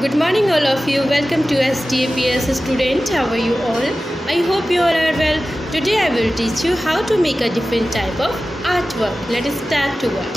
Good morning, all of you. Welcome to STAPS student. How are you all? I hope you all are well. Today, I will teach you how to make a different type of artwork. Let us start to work.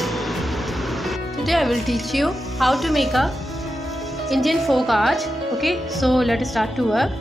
Today, I will teach you how to make a Indian folk art. Okay, so let us start to work.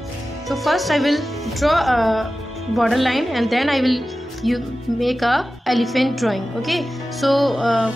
So first, I will draw a border line, and then I will you make a elephant drawing. Okay, so uh,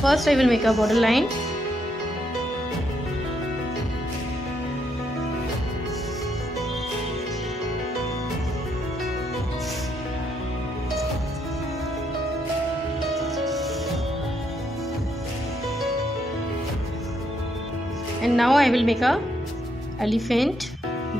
first I will make a border line and now I will make a elephant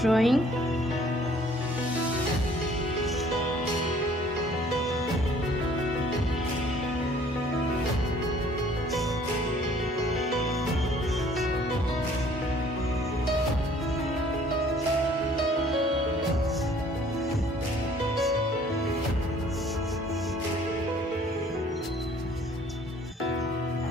drawing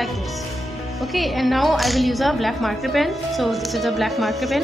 like this okay and now I will use a black marker pen. So this is a black marker pen.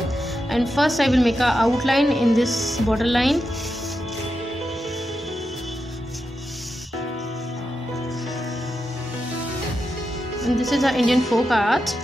And first I will make a outline in this border line and this is a Indian folk art.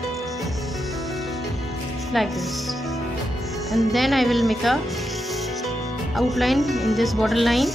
Like this. And then I will make a outline in this border line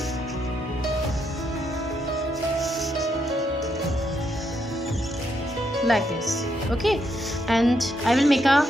like this okay? And I will make a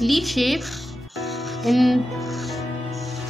leaf shape in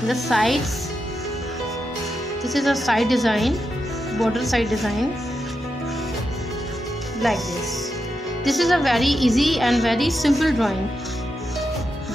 the sides. This is a side design border side design like this. This is a very easy and very simple drawing.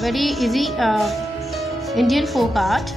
Very easy uh, Indian folk art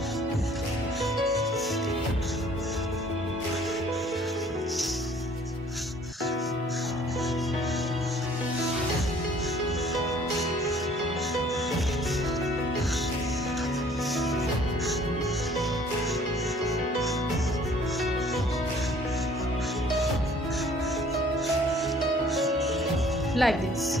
like this.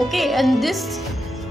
Okay and this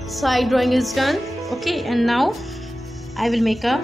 side drawing is done. Okay and now I will make a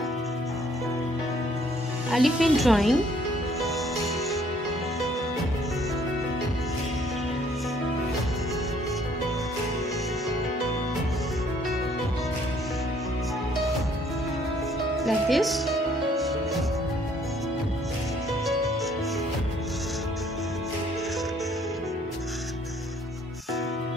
elephant drawing. Like this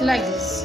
like this.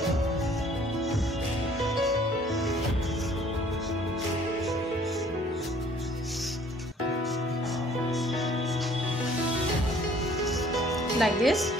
Like this.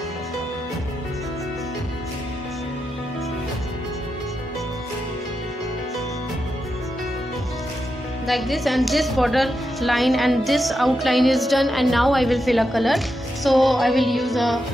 Like this and this border line and this outline is done and now I will fill a color. So I will use a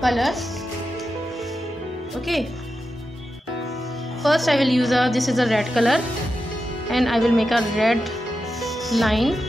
color okay. First I will use a this is a red color and I will make a red line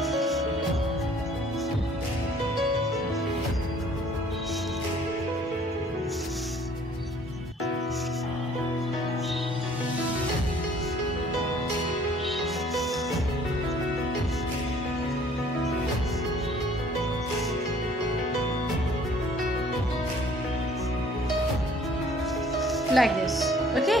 like this okay?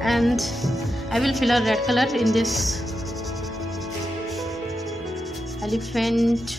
And I will fill a red color in this elephant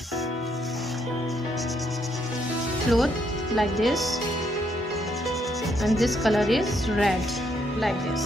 cloth like this. And this color is red like this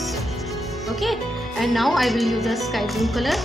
okay? And now I will use a sky blue color.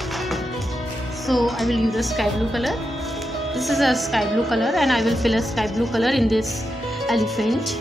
So I will use a sky blue color. This is a sky blue color and I will fill a sky blue color in this elephant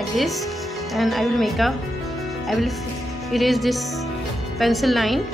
like this and I will make a I will erase this pencil line.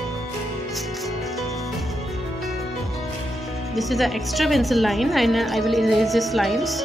This is the extra pencil line and I will erase these lines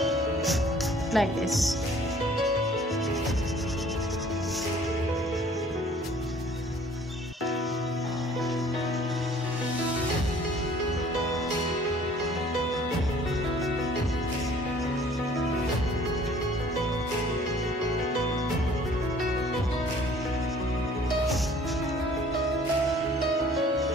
like this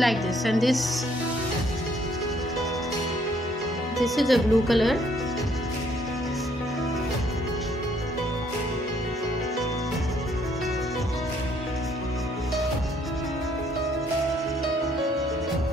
like this and this this is a blue color.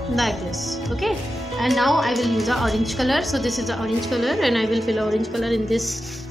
Like this okay? And now I will use the orange color. So this is the orange color and I will fill orange color in this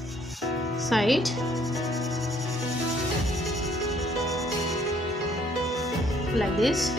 side. Like this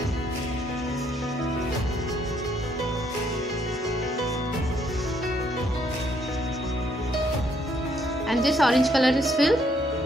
and this orange color is filled.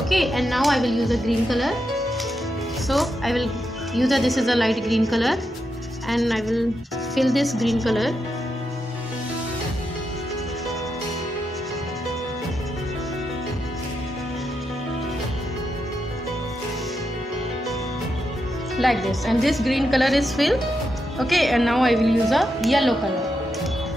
Okay and now I will use a green color. So I will use a this is a light green color. And I will fill this green color. Like this. And this green color is filled. Okay and now I will use a yellow color.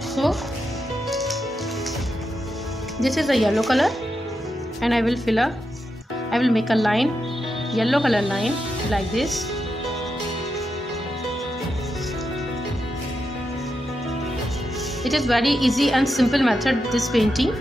So this is a yellow color and I will fill a I will make a line yellow color line like this. It is very easy and simple method this painting.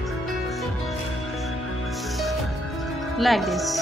Like this.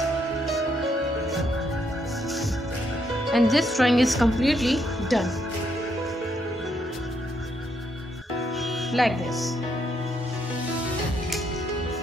And this drawing is completely done. Like this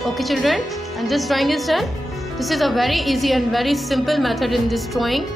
okay children and this drawing is done. This is a very easy and very simple method in this drawing.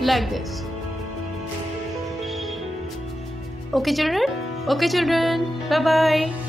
Like this. Okay children? Okay children. Bye bye